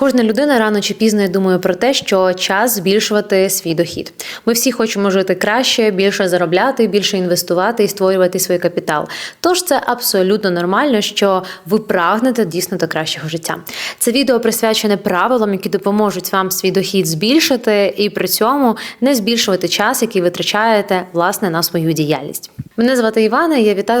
Кожна людина рано чи пізно думає про те, що час збільшувати свій дохід. Ми всі хочемо жити краще, більше заробляти, більше інвестувати і створювати свій капітал. Тож це абсолютно нормально, що ви прагнете дійсно до кращого життя. Це відео присвячене правилам, які допоможуть вам свій дохід збільшити і при цьому не збільшувати час, який витрачаєте власне на свою діяльність. Мене звати Івана. і Я вітаю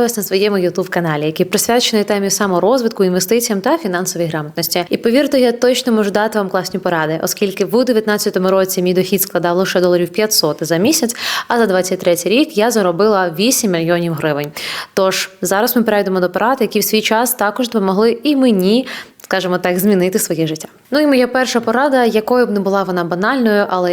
вас на своєму youtube каналі, який присвячений темі саморозвитку, інвестиціям та фінансовій грамотності. І повірте, я точно можу дати вам класні поради, оскільки в 2019 році мій дохід складав лише доларів 500 за місяць, а за 23 рік я заробила 8 мільйонів гривень. Тож зараз ми перейдемо до порад, які в свій час також допомогли і мені скажімо так, змінити своє життя. Ну і моя перша порада, якою б не була вона банальною, але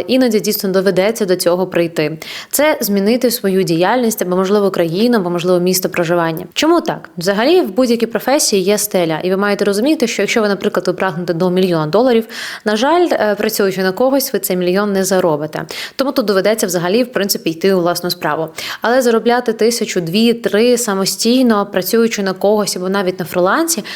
іноді дійсно доведеться до цього прийти. Це змінити свою діяльність або можливо країну, або можливо місто проживання. Чому так? Взагалі, в будь-якій професії є стеля, і ви маєте розуміти, що якщо ви, наприклад, ви прагнете до мільйона доларів, на жаль, е, працюючи на когось, ви цей мільйон не заробите. Тому тут доведеться взагалі, в принципі, йти у власну справу. Але заробляти тисячу, дві, три самостійно, працюючи на когось або навіть на фрилансі,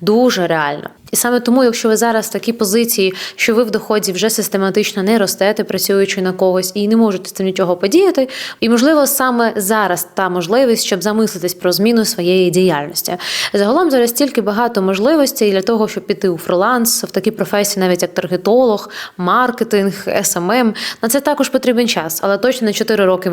дуже реально. І саме тому, якщо ви зараз в такій позиції, що ви в доході вже систематично не ростете, працюючи на когось і не можете цим нічого подіяти, і можливо саме зараз та можливість, щоб замислитись про зміну своєї діяльності. Загалом зараз стільки багато можливостей для того, щоб піти у фриланс, в такі професії, навіть як таргетолог, маркетинг, СММ. На це також потрібен час, але точно на 4 роки в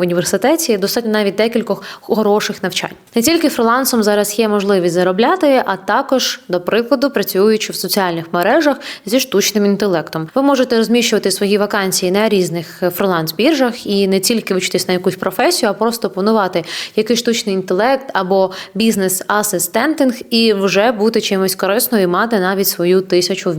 університеті достатньо навіть декількох хороших навчань. Не тільки фрилансом зараз є можливість заробляти, а також, до прикладу, працюючи в соціальних мережах зі штучним інтелектом. Ви можете розміщувати свої вакансії на різних фриланс-біржах і не тільки вчитись на якусь професію, а просто планувати якийсь штучний інтелект або бізнес-асистентинг і вже бути чимось корисною і мати навіть свою тисячу в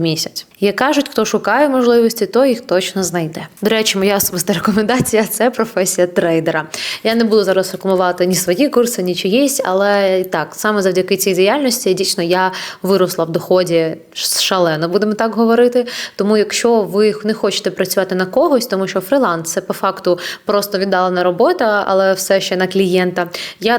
місяць. Як кажуть, хто шукає можливості, то їх точно знайде. До речі, моя особиста рекомендація це професія трейдера. Я не буду зараз рекламувати ні свої курси, ні чиїсь, але так саме завдяки цій діяльності дійсно я виросла в доході шалено, будемо так говорити. Тому, якщо ви не хочете працювати на когось, тому що фриланс це по факту просто віддалена робота, але все ще на клієнта. Я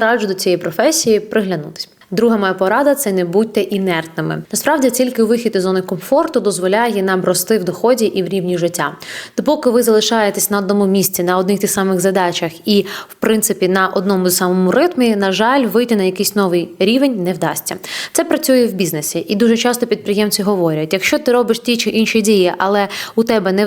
раджу до цієї професії приглянутись. Друга моя порада це не будьте інертними. Насправді тільки вихід із зони комфорту дозволяє нам рости в доході і в рівні життя. Допоки ви залишаєтесь на одному місці, на одних тих самих задачах і, в принципі, на одному самому ритмі, на жаль, вийти на якийсь новий рівень не вдасться. Це працює в бізнесі, і дуже часто підприємці говорять: якщо ти робиш ті чи інші дії, але у тебе не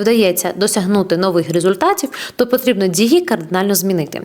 вдається досягнути нових результатів, то потрібно дії кардинально змінити.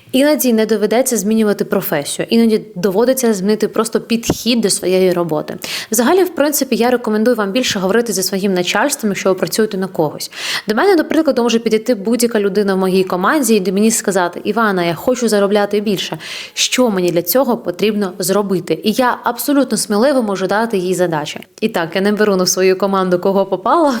Іноді не доведеться змінювати професію, іноді доводиться змінити просто підхід до своєї роботи. Взагалі, в принципі, я рекомендую вам більше говорити зі своїм начальством, якщо ви працюєте на когось. До мене, до прикладу, може підійти будь-яка людина в моїй команді і мені сказати: Івана, я хочу заробляти більше. Що мені для цього потрібно зробити? І я абсолютно сміливо можу дати їй задачі. І так, я не беру на свою команду, кого попало.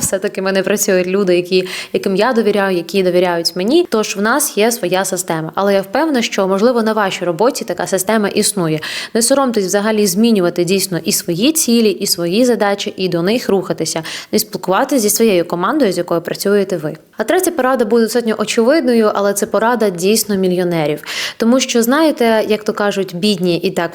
Все таки в мене працюють люди, які яким я довіряю, які довіряють мені. Тож в нас є своя система. Але я впевнена, що можливо на вашій роботі така система існує. Не соромтесь взагалі змінювати дійсно і свої цілі, і свої задачі, і до них рухатися, не спілкуватися зі своєю командою, з якою працюєте ви. А третя порада буде достатньо очевидною, але це порада дійсно мільйонерів. Тому що знаєте, як то кажуть, бідні і так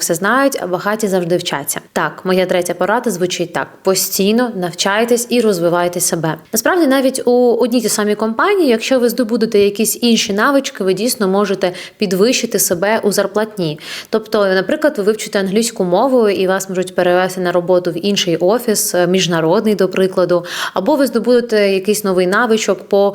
все знають, а багаті завжди вчаться. Так, моя третя порада звучить так: постійно навчайтесь і розвивайте себе. Насправді, навіть у одній ті самій компанії, якщо ви здобудете якісь інші навички, ви дійсно можете підвищити себе у зарплатні. Тобто, наприклад, ви вивчите англійську мову і вас можуть перевести на роботу в інший офіс, міжнародний, до прикладу, або ви здобудете якийсь новий навичок по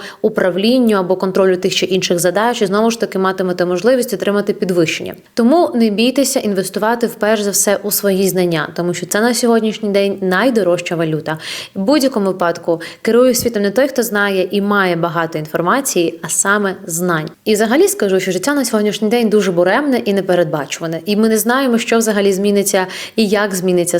управлінню або контролю тих чи інших задач, і знову ж таки матимете можливість отримати підвищення. Тому не бійтеся інвестувати вперше за все у свої знання, тому що це на сьогоднішній день найдорожча валюта. В будь-якому випадку керує світом не той, хто знає і має багато інформації, а саме знань. І взагалі скажу, що життя на сьогоднішній день дуже буремне і непередбачуване, і ми не знаємо, що взагалі зміниться і як зміниться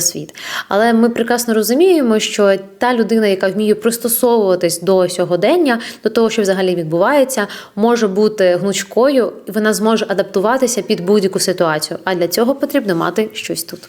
світ. Але ми прекрасно розуміємо, що та людина, яка вміє пристосовуватись до сьогодення, до того, що взагалі відбувається, може бути гнучкою, і вона зможе адаптуватися під будь-яку ситуацію. А для цього потрібно мати щось тут.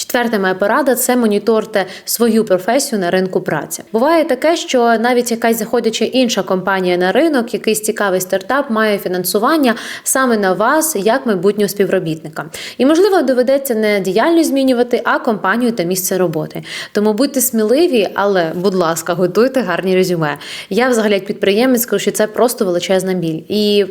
Четверта моя порада це моніторте свою професію на ринку праці. Буває таке, що навіть якась заходяча інша компанія на ринок, якийсь цікавий стартап має фінансування саме на вас як майбутнього співробітника. І можливо доведеться не діяльність змінювати, а компанію та місце роботи. Тому будьте сміливі, але, будь ласка, готуйте гарні резюме. Я взагалі як підприємець скажу, що це просто величезна біль. І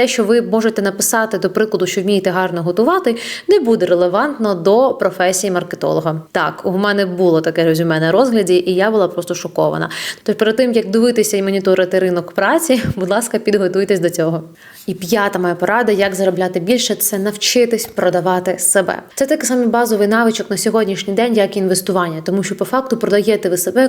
те, що ви можете написати, до прикладу, що вмієте гарно готувати, не буде релевантно до професії маркетолога. Так, у мене було таке резюме на розгляді, і я була просто шокована. Тож перед тим як дивитися і моніторити ринок праці, будь ласка, підготуйтесь до цього. І п'ята моя порада, як заробляти більше, це навчитись продавати себе. Це такий самий базовий навичок на сьогоднішній день, як інвестування, тому що по факту продаєте ви себе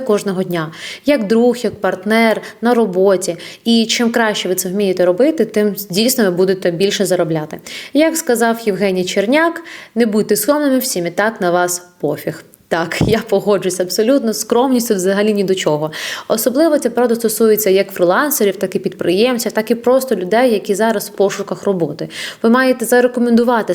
кожного дня, як друг, як партнер на роботі. І чим краще ви це вмієте робити, тим дійсно ви будете більше заробляти. Як сказав Євгеній Черняк, не будьте скромними, всім і так на вас пофіг. Так, я погоджуюсь абсолютно. Скромністю взагалі ні до чого. Особливо це правда стосується як фрилансерів, так і підприємців, так і просто людей, які зараз в пошуках роботи. Ви маєте зарекомендувати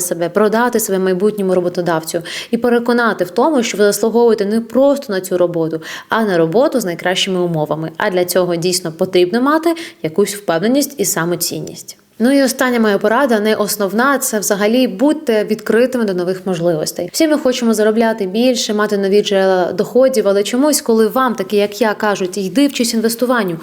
себе, продати себе майбутньому роботодавцю і переконати в тому, що ви заслуговуєте не просто на цю роботу, а на роботу з найкращими умовами. А для цього дійсно потрібно мати якусь впевненість і самоцінність. Ну і остання моя порада, не основна, це взагалі будьте відкритими до нових можливостей. Всі ми хочемо заробляти більше, мати нові джерела доходів, але чомусь, коли вам, такі як я, кажуть, йди вчись інвестуванню,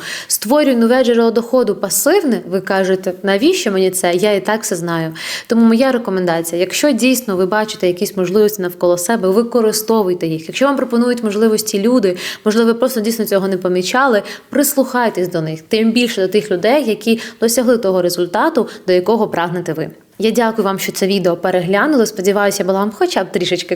створюй нове джерело доходу пасивне, ви кажете, навіщо мені це? Я і так все знаю. Тому моя рекомендація: якщо дійсно ви бачите якісь можливості навколо себе, використовуйте їх. Якщо вам пропонують можливості люди, можливо, ви просто дійсно цього не помічали, прислухайтесь до них, тим більше до тих людей, які досягли того результату до якого прагнете ви. Я дякую вам, що це відео переглянули. Сподіваюся, була вам хоча б трішечки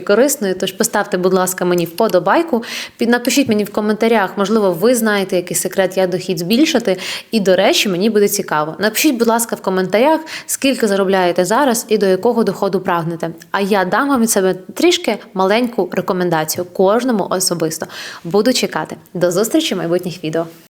корисною. Тож поставте, будь ласка, мені вподобайку. Під напишіть мені в коментарях, можливо, ви знаєте, який секрет я дохід збільшити. І, до речі, мені буде цікаво. Напишіть, будь ласка, в коментарях, скільки заробляєте зараз і до якого доходу прагнете. А я дам вам від себе трішки маленьку рекомендацію кожному особисто. Буду чекати. До зустрічі в майбутніх відео.